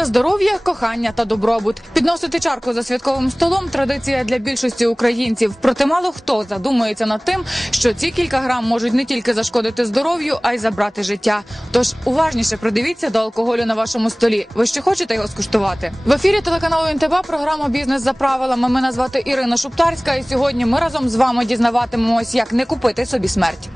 За здоров'я, кохання та добробут. Підносити чарку за святковим столом традиція для більшості українців. Проте мало хто задумується над тим, що ці кілька грам можуть не тільки зашкодити здоров'ю, а й забрати життя. Тож уважніше придивіться до алкоголю на вашому столі. Ви ще хочете його скуштувати? В ефірі телеканалу НТВ програма Бізнес за правилами. Мене звати Ірина Шуптарська, і сьогодні ми разом з вами дізнаватимемось, як не купити собі смерть.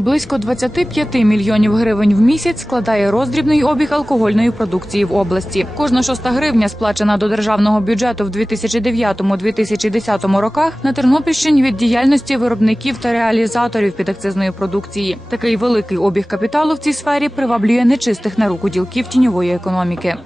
Близько 25 мільйонів гривень в місяць складає роздрібний обіг алкогольної продукції в області. Кожна шоста гривня, сплачена до державного бюджету в 2009-2010 роках, на Тернопільщині від діяльності виробників та реалізаторів підакцизної продукції. Такий великий обіг капіталу в цій сфері приваблює нечистих на руку ділків тіньової економіки.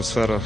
Сфера е,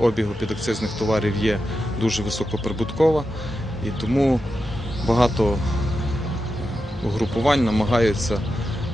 обігу підакцизних товарів є дуже високоприбуткова і тому багато угрупувань намагаються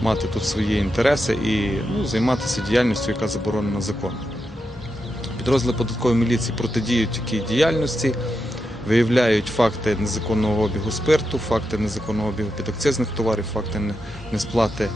мати тут свої інтереси і ну, займатися діяльністю, яка заборонена законом. Підрозділи податкової міліції протидіють такій діяльності, виявляють факти незаконного обігу спирту, факти незаконного обігу підакцизних товарів, факти несплати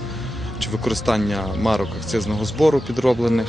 чи використання марок акцизного збору підроблених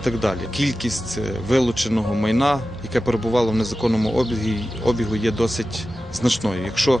і так далі. Кількість е, вилученого майна, яке перебувало в незаконному обігі, обігу, є досить значною. Якщо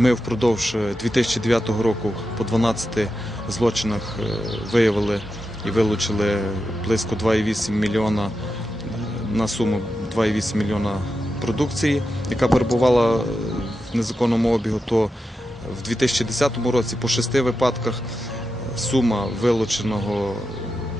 ми впродовж е, 2009 року по 12 злочинах е, виявили і вилучили близько 2,8 мільйона е, на суму 2,8 мільйона продукції, яка перебувала е, в незаконному обігу, то в 2010 році по шести випадках е, сума вилученого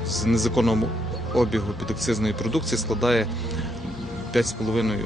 з незаконного обігу підакцизної продукції складає 5,5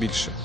більше е,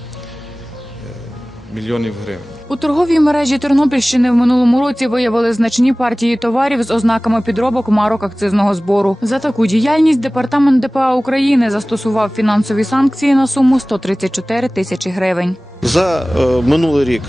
мільйонів гривень. У торговій мережі Тернопільщини в минулому році виявили значні партії товарів з ознаками підробок марок акцизного збору. За таку діяльність департамент ДПА України застосував фінансові санкції на суму 134 тисячі гривень. За е, минулий рік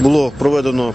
було проведено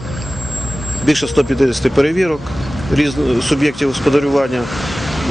більше 150 перевірок суб'єктів господарювання.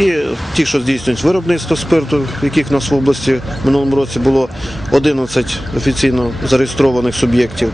І ті, що здійснюють виробництво спирту, яких в нас в області в минулому році було 11 офіційно зареєстрованих суб'єктів,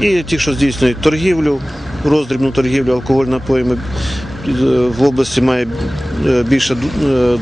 і ті, що здійснюють торгівлю, роздрібну торгівлю алкогольними напоями, е, в області має е, більше е, е,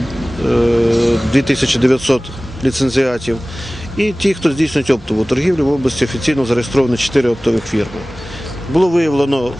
2900 ліцензіатів. І ті, хто здійснюють оптову торгівлю, в області офіційно зареєстровані 4 оптових фірми. Було виявлено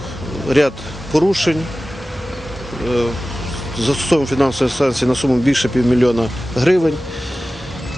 ряд порушень. Застосовано фінансові санкції на суму більше півмільйона гривень.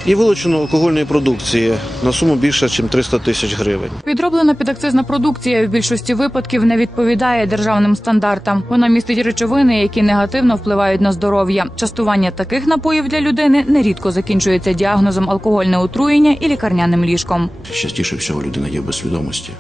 І вилучено алкогольної продукції на суму більше, ніж 300 тисяч гривень. Підроблена підакцизна продукція в більшості випадків не відповідає державним стандартам. Вона містить речовини, які негативно впливають на здоров'я. Частування таких напоїв для людини нерідко закінчується діагнозом алкогольне отруєння і лікарняним ліжком. Частіше всього людина є без свідомості.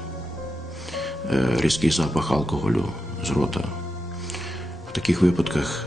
Е, Різкий запах алкоголю з рота. В таких випадках,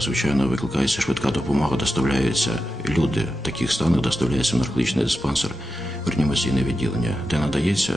звичайно, викликається швидка допомога, доставляються люди в таких станах, доставляється наркотичний диспансер в реанімаційне відділення, де надається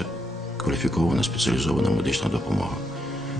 кваліфікована спеціалізована медична допомога.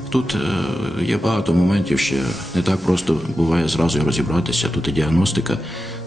Тут е, є багато моментів, ще не так просто буває зразу розібратися. Тут і діагностика,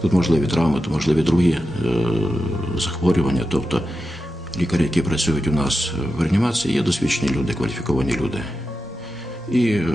тут можливі травми, тут можливі другі е, захворювання. Тобто лікарі, які працюють у нас в реанімації, є досвідчені люди, кваліфіковані люди. І е,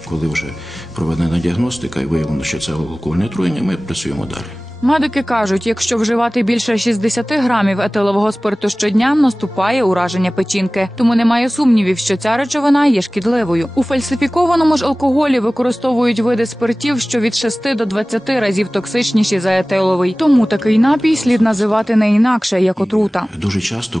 коли вже проведена діагностика і виявлено, що це алкогольне отруєння, ми працюємо далі. Медики кажуть, якщо вживати більше 60 грамів етилового спирту щодня, наступає ураження печінки. Тому немає сумнівів, що ця речовина є шкідливою. У фальсифікованому ж алкоголі використовують види спиртів, що від 6 до 20 разів токсичніші за етиловий. Тому такий напій слід називати не інакше як отрута. Дуже часто,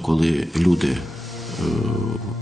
коли люди е,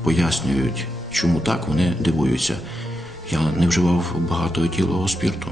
пояснюють, чому так, вони дивуються. Я не вживав багато етілового спірту,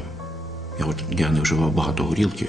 я, от- я не вживав багато горілки.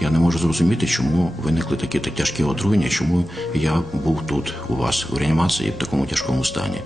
Я не можу зрозуміти, чому виникли такі та- тяжкі отруєння, чому я був тут у вас в реанімації в такому тяжкому стані.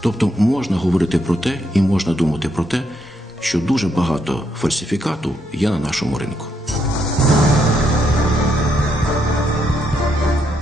Тобто можна говорити про те і можна думати про те, що дуже багато фальсифікату є на нашому ринку.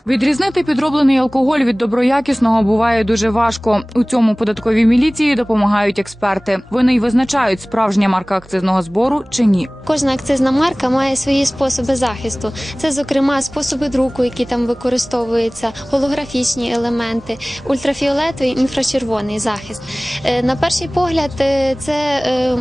Відрізнити підроблений алкоголь від доброякісного буває дуже важко. У цьому податковій міліції допомагають експерти. Вони й визначають справжня марка акцизного збору чи ні. Кожна акцизна марка має свої способи захисту. Це, зокрема, способи друку, які там використовуються, голографічні елементи, ультрафіолетовий, інфрачервоний захист. Е, На перший погляд, е, це е,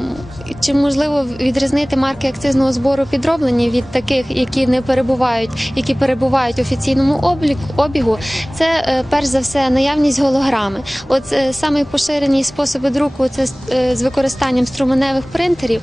чи можливо відрізнити марки акцизного збору підроблені від таких, які не перебувають, які перебувають в офіційному облік, обігу. Це е, перш за все наявність голограми. От е, саме поширені способи друку це е, з використанням струменевих принтерів.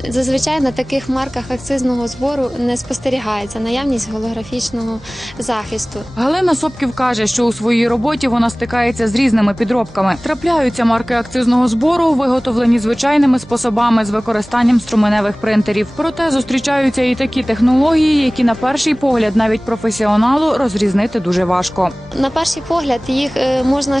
Зазвичай на таких марках акцизного збору не спостерігається наявність голографічного захисту. Галина Сопків каже, що у своїй роботі вона стикається з різними підробками. Трапляються марки акцизного збору, виготовлені звичайними способами з використанням струменевих принтерів. Проте зустрічаються і такі технології, які на перший погляд навіть професіоналу розрізнити дуже важко. На перший погляд їх е, можна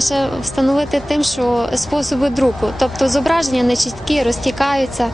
ще встановити тим, що способи друку, тобто зображення нечіткі, розтікаються.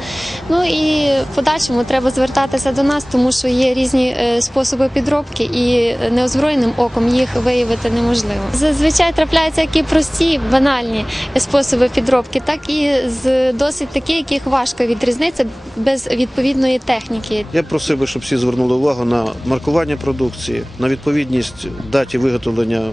Ну і в подальшому треба звертатися до нас, тому що є різні е, способи підробки, і неозброєним оком їх виявити неможливо. Зазвичай трапляються які прості, банальні способи підробки, так і з досить такі, яких важко відрізнитися без відповідної техніки. Я просив би, щоб всі звернули увагу на маркування продукції, на відповідність даті виготовлення е,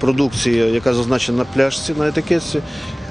продукції, яка зазначена на пляшці на етикетці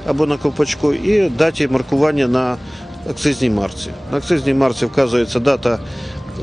або на ковпачку, і даті маркування на акцизній марці. На акцизній марці вказується дата,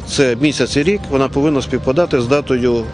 це місяць і рік, вона повинна співпадати з датою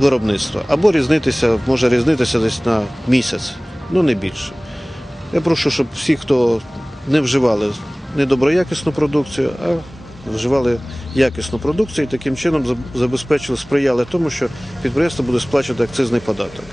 виробництва. Або різнитися, може різнитися десь на місяць, ну не більше. Я прошу, щоб всі, хто не вживали недоброякісну продукцію, а вживали якісну продукцію і таким чином заб- забезпечили, сприяли тому, що підприємство буде сплачувати акцизний податок.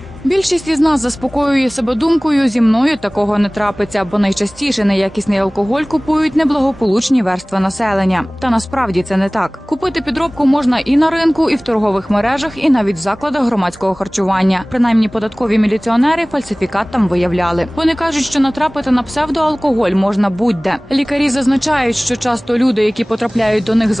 Більшість із нас заспокоює себе думкою, зі мною такого не трапиться, бо найчастіше неякісний алкоголь купують неблагополучні верстви населення. Та насправді це не так. Купити підробку можна і на ринку, і в торгових мережах, і навіть в закладах громадського харчування. Принаймні, податкові міліціонери фальсифікат там виявляли. Вони кажуть, що натрапити на псевдоалкоголь можна будь-де. Лікарі зазначають, що часто люди, які потрапляють до них з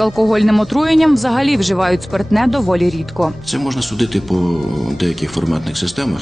алкогольним отруєнням, взагалі вживають спиртне доволі рідко. Це можна судити по деяких форматних системах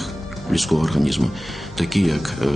людського організму, такі як е,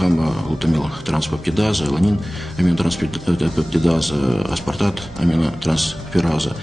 гамма-глутаміл-транспептидаза, ланін амінотранспептидаза, аспартат амінотранспіраза.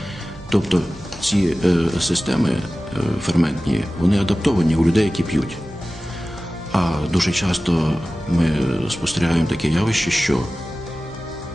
Тобто ці е, системи е, ферментні, вони адаптовані у людей, які п'ють. А дуже часто ми спостерігаємо таке явище, що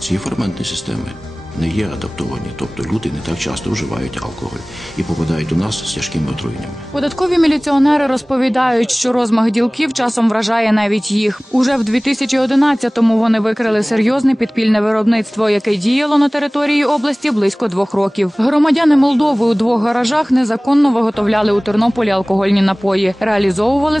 ці ферментні системи не є адаптовані, тобто люди не так часто вживають алкоголь і попадають у нас з тяжкими отруєннями. Податкові міліціонери розповідають, що розмах ділків часом вражає навіть їх. Уже в 2011-му вони викрили серйозне підпільне виробництво, яке діяло на території області близько двох років. Громадяни Молдови у двох гаражах незаконно виготовляли у Тернополі алкогольні напої, реалізовували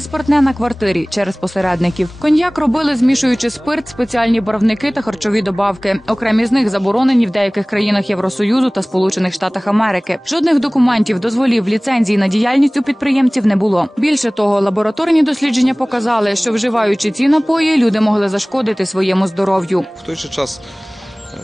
спиртне на квартирі через посередників. Коньяк робили, змішуючи спирт, спеціальні барвники та харчові добавки. Окремі з них заборонені в деяких країнах Євросоюзу та Сполучених Штатах Америки. Жодних документів, дозволів, ліцензій на діяльність у підприємців не було. Більше того, лабораторні дослідження показали, що вживаючи ці напої, люди могли зашкодити своєму здоров'ю. В той же час е,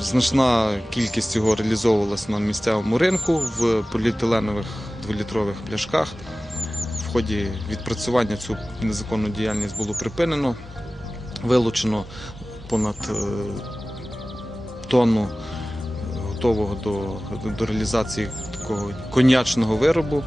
значна кількість його реалізовувалася на місцевому ринку в поліетиленових дволітрових пляшках. В ході відпрацювання цю незаконну діяльність було припинено, вилучено понад е, тонну готового до, до реалізації такого коньячного виробу.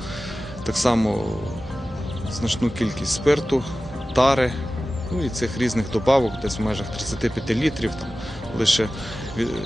Так само значну кількість спирту, тари, ну і цих різних добавок, десь в межах 35 літрів, там лише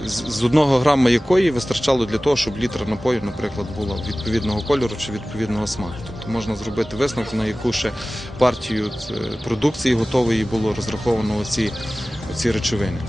з одного грама якої вистачало для того, щоб літр напою, наприклад, було відповідного кольору чи відповідного смаку. Тобто можна зробити висновок, на яку ще партію е, продукції готової було розраховано оці, оці речовини.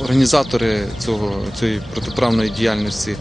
Організатори цього, цієї протиправної діяльності е,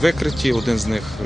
викриті. Один з них е,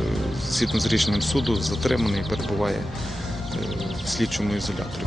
згідно з рішенням суду затриманий і перебуває е, в слідчому ізоляторі.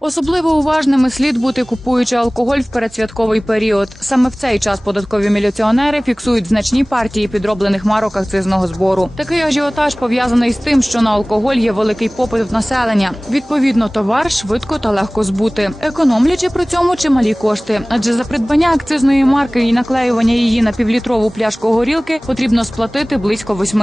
Особливо уважними слід бути купуючи алкоголь в передсвятковий період. Саме в цей час податкові міліціонери фіксують значні партії підроблених марок акцизного збору. Такий ажіотаж пов'язаний з тим, що на алкоголь є великий попит в населення. Відповідно, товар швидко та легко збути, економлячи при цьому чималі кошти. Адже за придбання акцизної марки і наклеювання її на півлітрову пляшку горілки потрібно сплатити близько 8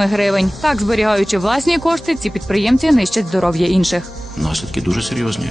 гривень. Так, зберігаючи власні кошти, ці підприємці нищать здоров'я інших. Наслідки дуже серйозні.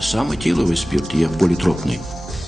Саме тіловий спірт є політропний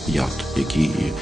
яд, який е,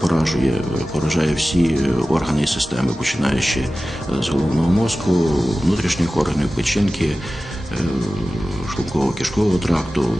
поражує, поражає всі е, органи і системи, починаючи е, з головного мозку, внутрішніх органів печінки, шлунково кишкового тракту.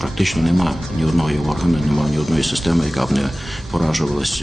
Практично нема ні одного органу, нема ні одної системи, яка б не поражувалась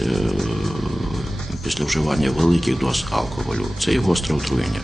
після вживання великих доз алкоголю. Це і гостре отруєння.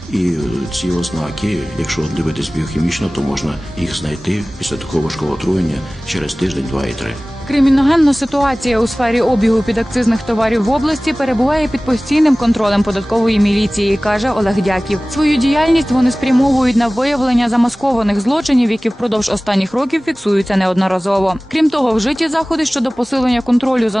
І ці ознаки, якщо дивитись біохімічно, то можна їх знайти після такого важкого отруєння через тиждень, два і три. Криміногенна ситуація у сфері обігу підакцизних товарів в області перебуває під постійним контролем податкової міліції, каже Олег Дяків. Свою діяльність вони спрямовують на виявлення замаскованих злочинів, які впродовж останніх років фіксуються неодноразово. Крім того, вжиті заходи щодо посилення контролю за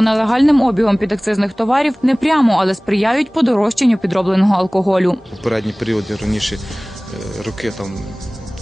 нелегальним обігом підакцизних товарів не прямо, але сприяють подорожчанню підробленого алкоголю. У попередні періоди раніше е, роки там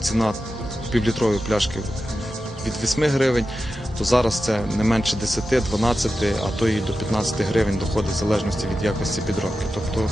ціна півлітрової пляшки від 8 гривень, то зараз це не менше 10, 12, а то і до 15 гривень доходить в залежності від якості підробки. Тобто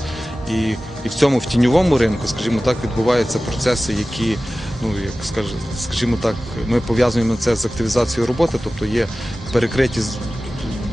і, і в цьому в тіньовому ринку, скажімо так, відбуваються процеси, які, ну як скажімо так, ми пов'язуємо це з активізацією роботи, тобто є перекриті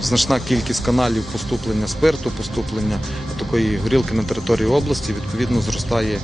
значна кількість каналів поступлення спирту, поступлення такої горілки на території області, відповідно зростає,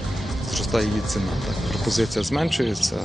зростає її ціна. Так. Пропозиція зменшується,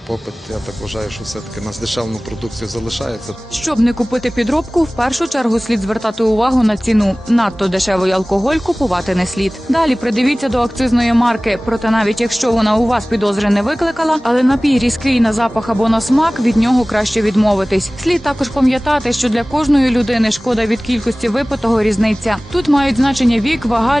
попит, я так вважаю, що все-таки на здешевлену продукцію залишається. Щоб не купити підробку, в першу чергу слід звертати увагу на ціну. Надто дешевий алкоголь купувати не слід. Далі придивіться до акцизної марки. Проте навіть якщо вона у вас підозри не викликала, але напій різкий на запах або на смак, від нього краще відмовитись. Слід також пам'ятати, що для кожної людини шкода від кількості випитого різниця. Тут мають значення вік, вага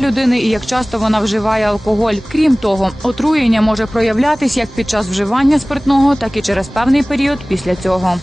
людини і як часто вона вживає алкоголь. Крім того, отруєння може проявлятись як під час вживання спиртного, так і через певний період після цього.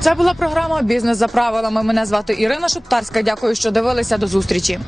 Це була програма Бізнес за правилами. Мене звати Ірина Шептарська. Дякую, що дивилися. До зустрічі.